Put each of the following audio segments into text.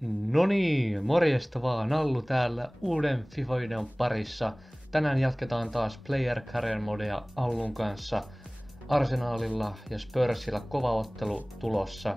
No niin, morjesta vaan, Allu täällä uuden FIFA-videon parissa. Tänään jatketaan taas Player Career Modea Allun kanssa. Arsenaalilla ja Spursilla kova ottelu tulossa.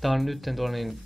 Tää on nyt tuo niin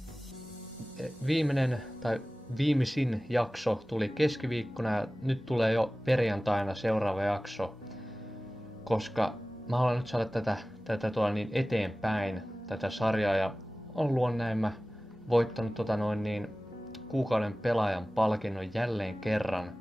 viimeinen tai viimeisin jakso tuli keskiviikkona ja nyt tulee jo perjantaina seuraava jakso. Koska mä haluan nyt saada tätä, tätä tuolla niin eteenpäin, tätä sarjaa ja on näin mä voittanut tota noin niin kuukauden pelaajan palkinnon jälleen kerran.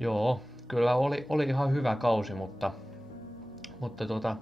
Joo, kyllä oli, oli ihan hyvä kausi, mutta, mutta tota,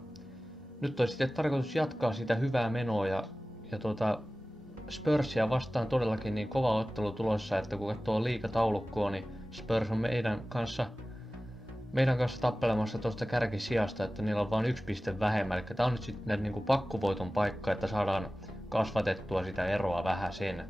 nyt olisi sitten tarkoitus jatkaa sitä hyvää menoa ja, ja tota, Spursia vastaan todellakin niin kova ottelu tulossa, että kun katsoo liikataulukkoa, niin Spurs on meidän kanssa, meidän kanssa tappelemassa tuosta kärkisijasta, että niillä on vain yksi piste vähemmän. Eli tämä on nyt sitten niin pakkovoiton paikka, että saadaan kasvatettua sitä eroa vähän sen.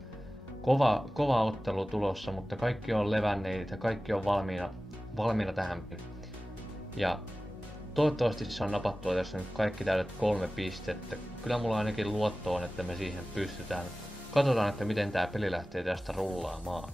Kova, kova ottelu tulossa, mutta kaikki on levänneet ja kaikki on valmiina, valmiina tähän. Ja toivottavasti se on napattua tässä nyt kaikki täydet kolme pistettä. Kyllä mulla ainakin luotto on, että me siihen pystytään. Katsotaan, että miten tämä peli lähtee tästä rullaamaan.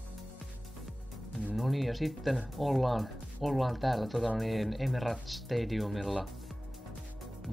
No niin, ja sitten ollaan, ollaan täällä tota niin, Emirates Stadiumilla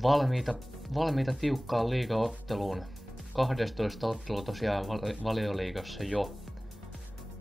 valmiita, valmiita tiukkaan liigaotteluun. 12 ottelu tosiaan valioliigassa jo.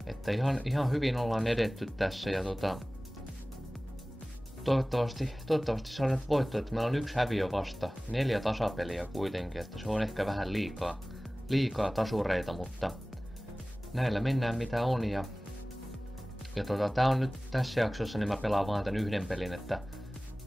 Että ihan, ihan hyvin ollaan edetty tässä ja tota, toivottavasti, toivottavasti saadaan voitto, että meillä on yksi häviö vasta, neljä tasapeliä kuitenkin, että se on ehkä vähän liikaa, liikaa tasureita, mutta näillä mennään mitä on ja, ja tota, tää on nyt tässä jaksossa, niin mä pelaan vaan tän yhden pelin, että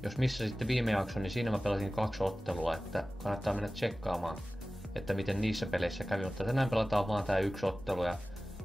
jos missä sitten viime jakso, niin siinä mä pelasin kaksi ottelua, että kannattaa mennä tsekkaamaan että miten niissä peleissä kävi, mutta tänään pelataan vaan tämä yksi ottelu ja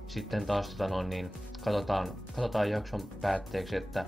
sitten taas tota noin, niin katsotaan, katsotaan jakson päätteeksi, että,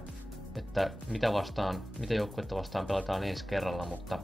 että mitä vastaan, mitä joukkuetta vastaan pelataan ensi kerralla, mutta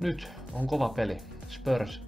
nyt on kova peli. Spurs,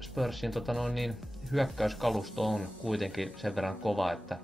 Spursin tota noin, niin, hyökkäyskalusto on kuitenkin sen verran kova, että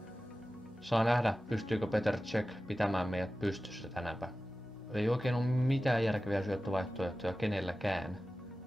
saa nähdä, pystyykö Peter Check pitämään meidät pystyssä tänäpä. Ei oikein ole mitään järkeviä syöttövaihtoehtoja kenelläkään.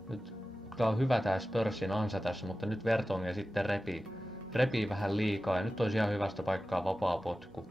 Nyt kyllä on hyvä tää Spursin ansa tässä, mutta nyt Vertongia sitten repii, repii vähän liikaa ja nyt olisi ihan hyvästä paikkaa vapaa potku.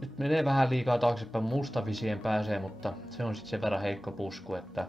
Nyt menee vähän liikaa taaksepäin, mustavisien pääsee, mutta se on sitten sen verran heikko pusku, että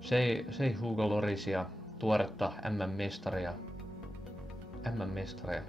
se ei, se ei Hugo Lorisia tuoretta MM-mestaria. MM-mestaria.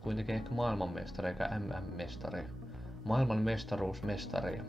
Kuitenkin ehkä maailmanmestaria eikä MM-mestaria. Maailman mestaruusmestaria.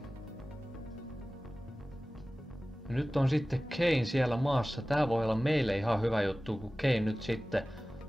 Nyt on sitten Kane siellä maassa. Tää voi olla meille ihan hyvä juttu, kun Kane nyt sitten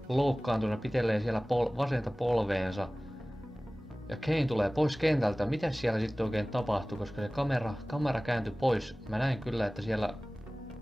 loukkaantuna pitelee siellä pol- vasenta polveensa. Ja Kane tulee pois kentältä. Mitä siellä sitten oikein tapahtuu, koska se kamera, kamera kääntyi pois. Mä näin kyllä, että siellä...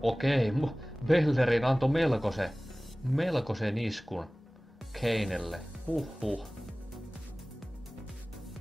Okei, okay, Bellerin antoi melkoisen, melkoisen iskun Keinelle. Huhhuh.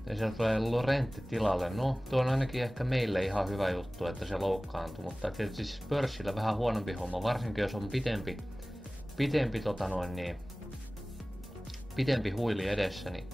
Ja sieltä tulee Lorentti tilalle. No, tuo on ainakin ehkä meille ihan hyvä juttu, että se loukkaantui, mutta tietysti siis pörssillä vähän huonompi homma, varsinkin jos on pitempi, pitempi, tota noin, niin, pitempi huili edessä, niin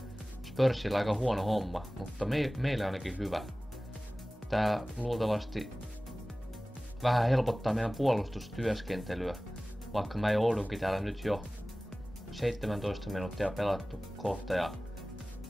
Spurssilla aika huono homma, mutta me, meille ainakin hyvä. Tää luultavasti vähän helpottaa meidän puolustustyöskentelyä, vaikka mä joudunkin täällä nyt jo 17 minuuttia pelattu kohta ja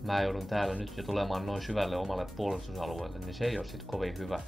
mä joudun täällä nyt jo tulemaan noin syvälle omalle puolustusalueelle, niin se ei ole sit kovin hyvä.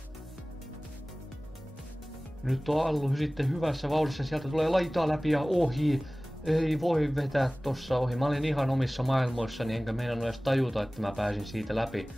Nyt on Allu sitten hyvässä vauhdissa, sieltä tulee laitaa läpi ja ohi. Ei voi vetää tossa ohi. Mä olin ihan omissa maailmoissani, enkä meinannut edes tajuta, että mä pääsin siitä läpi.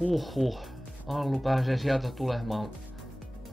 Huhhuh. Allu pääsee sieltä tulemaan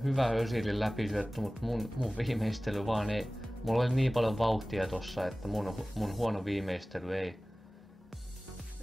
hyvä Ösilin läpisyöttö, mutta mun, mun viimeistely vaan ei... Mulla oli niin paljon vauhtia tossa, että mun, mun huono viimeistely ei,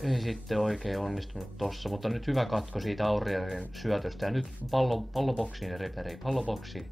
ei sitten oikein onnistunut tossa, mutta nyt hyvä katko siitä Auriarin syötöstä. Ja nyt pallo, palloboksiin Riperi, palloboksi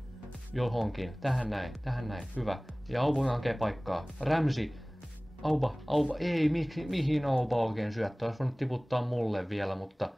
johonkin, tähän näin, tähän näin, hyvä. Ja Auba hankee paikkaa, Ramsi, Auba, Auba, ei, mi, mihin Auba oikein syöttää, olisi voinut tiputtaa mulle vielä, mutta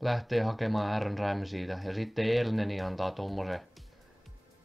lähtee hakemaan Aaron Ramseytä. Ja sitten Elneni antaa tommosen,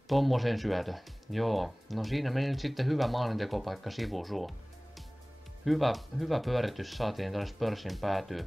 tommosen syötö. Joo, no siinä meni nyt sitten hyvä maalintekopaikka sivusuu hyvä, hyvä pyöritys saatiin tuonne Spursin päätyy.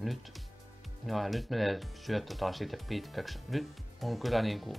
Nyt, no ja nyt menee syöttö taas sitten pitkäksi. Nyt on kyllä niinku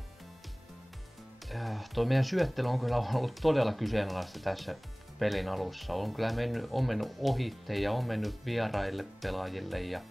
äh, tuo meidän syöttely on kyllä ollut todella kyseenalaista tässä pelin alussa. On kyllä mennyt, on mennyt ohitte ja on mennyt vieraille pelaajille ja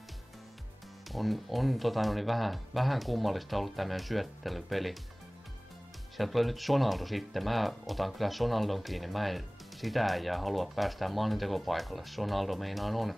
on, on tota, no niin vähän, vähän kummallista ollut tämä syöttelypeli. Sieltä tulee nyt Sonaldo sitten. Mä otan kyllä Sonaldon kiinni. Mä en sitä ei jää halua päästää maalintekopaikalle. Sonaldo meinaan on,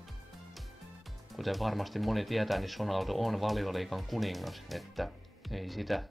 kuten varmasti moni tietää, niin Sonaldo on valioliikan kuningas, että ei sitä,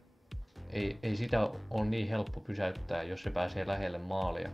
ei, ei sitä ole niin helppo pysäyttää, jos se pääsee lähelle maalia.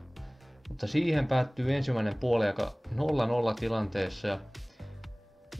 Mutta siihen päättyy ensimmäinen puoli aika 0-0 tilanteessa ja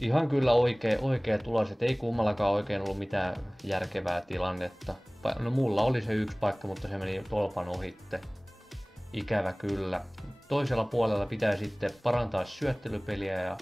ihan kyllä oikea, oikea tulos, että ei kummallakaan oikein ollut mitään järkevää tilannetta. No mulla oli se yksi paikka, mutta se meni tolpan ohitte. Ikävä kyllä. Toisella puolella pitää sitten parantaa syöttelypeliä ja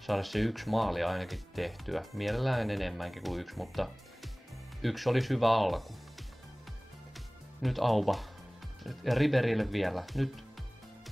saada se yksi maali ainakin tehtyä. Mielellään enemmänkin kuin yksi, mutta yksi olisi hyvä alku. Nyt Auba. Ja Riberille vielä. Nyt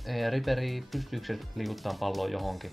ei, Riberi, pystyykö se liikuttaa palloa johonkin?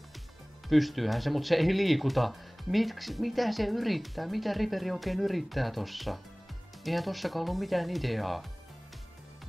Pystyyhän se, mutta se ei liikuta. Miksi, mitä se yrittää? Mitä Riberi oikein yrittää tossa? Eihän tossakaan ollut mitään ideaa.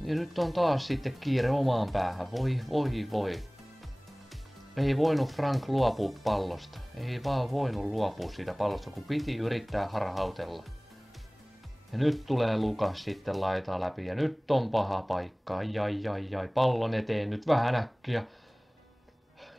Ja nyt on taas sitten kiire omaan päähän. Voi, voi, voi. Ei voinut Frank luopua pallosta. Ei vaan voinut luopua siitä pallosta, kun piti yrittää harhautella. Ja nyt tulee Lukas sitten laitaa läpi ja nyt on paha paikka. Jai, jai, jai. Pallon eteen nyt vähän äkkiä.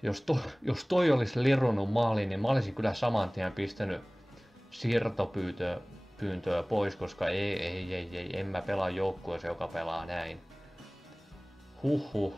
Jos, to, jos toi olisi lirunut maaliin, niin mä olisin kyllä saman tien pistänyt siirtopyyntöä pyyntöä pois, koska ei, ei, ei, ei, en mä pelaa joukkueessa, joka pelaa näin. Huhhuh.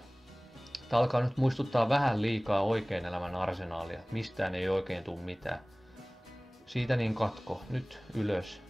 Tää alkaa nyt muistuttaa vähän liikaa oikein elämän arsenaalia. Mistään ei oikein tuu mitään. Siitä niin katko. Nyt ylös.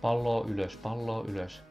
Pallo ylös, pallo ylös.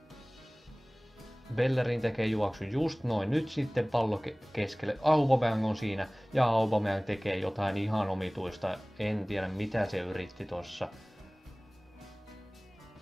Bellerin tekee juoksun just noin. Nyt sitten pallo keskelle. Aubameyang on siinä. Ja Aubameyang tekee jotain ihan omituista. En tiedä mitä se yritti tossa.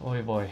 Oi voi,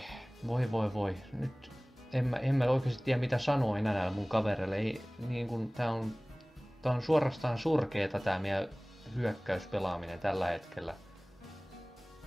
voi voi voi. Nyt en mä, en mä oikeasti tiedä mitä sanoa enää mun kavereille. Ei, niin kun, tää on, tää on suorastaan surkeeta tää meidän hyökkäyspelaaminen tällä hetkellä.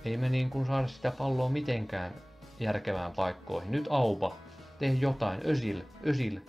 Ei me niin kun saada sitä palloa mitenkään järkevään paikkoihin. Nyt Auba, tee jotain. Ösil, Ösil.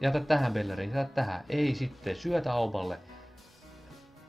Jätä tähän Bellerin, jätä tähän. Ei sitten, syötä Auballe.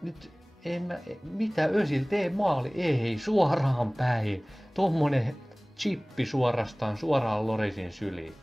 Nyt en mä, mitä Ösil, tee maali. Ei, suoraan päin. Tommonen chippi suorastaan suoraan Lorisin syliin.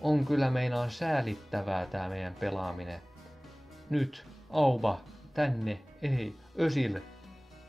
On kyllä meinaan säälittävää tää meidän pelaaminen. Nyt, Auba, tänne, ei, Ösil.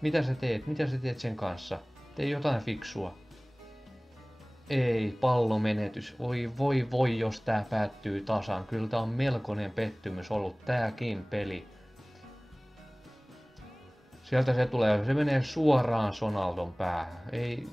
Mitä sä teet? Mitä sä teet sen kanssa? Tee jotain fiksua. Ei, pallomenetys. Voi voi voi, jos tää päättyy tasan. Kyllä tää on melkoinen pettymys ollut tääkin peli. Sieltä se tulee, se menee suoraan Sonaldon päähän. Ei,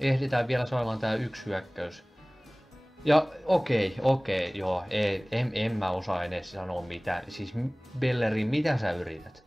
ehditään vielä saamaan tää yksi hyökkäys. Ja okei, okei, joo, ei, en, en mä osaa edes sanoa mitään. Siis Belleri, mitä sä yrität?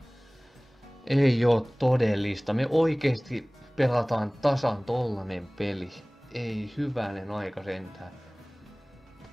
Ei oo todellista. Me oikeesti pelataan tasan tollanen peli. Ei hyvänen aika sentään.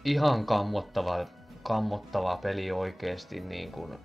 Ihan kammottava, kammottava peli oikeesti niin kun,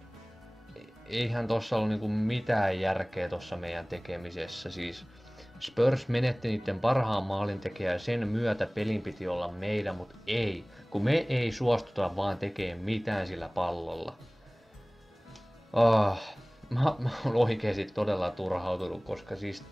eihän tossa ollut niinku mitään järkeä tossa meidän tekemisessä. Siis Spurs menetti niiden parhaan maalintekijän ja sen myötä pelin piti olla meidän, mutta ei. Kun me ei suostuta vaan tekemään mitään sillä pallolla. Oh, mä, mä oon oikeesti todella turhautunut, koska siis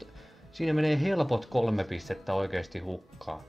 siinä menee helpot kolme pistettä oikeasti hukkaan.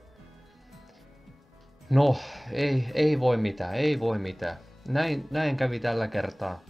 No, ei, ei voi mitään, ei voi mitään. Näin, näin kävi tällä kertaa.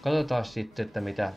Katsotaan sitten, että mitä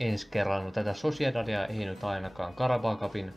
ensi kerralla. No, tätä Sociedadia ei nyt ainakaan. Karabakapin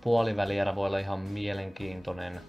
puolivälierä voi olla ihan mielenkiintoinen.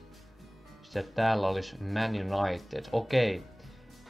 Sitten täällä olisi Man United. Okei.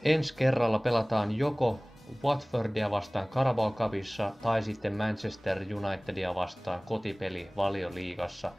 Ensi kerralla pelataan joko Watfordia vastaan Carabao Cupissa tai sitten Manchester Unitedia vastaan kotipeli valioliigassa.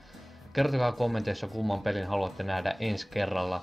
Kertokaa kommenteissa kumman pelin haluatte nähdä ensi kerralla.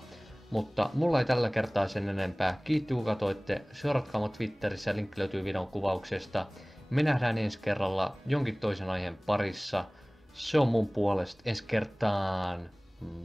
Mutta mulla ei tällä kertaa sen enempää. Kiitti kun katsoitte. Seuratkaa Twitterissä, linkki löytyy videon kuvauksesta. Me nähdään ensi kerralla jonkin toisen aiheen parissa. Se on mun puolesta ensi kertaan.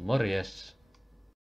Morjes!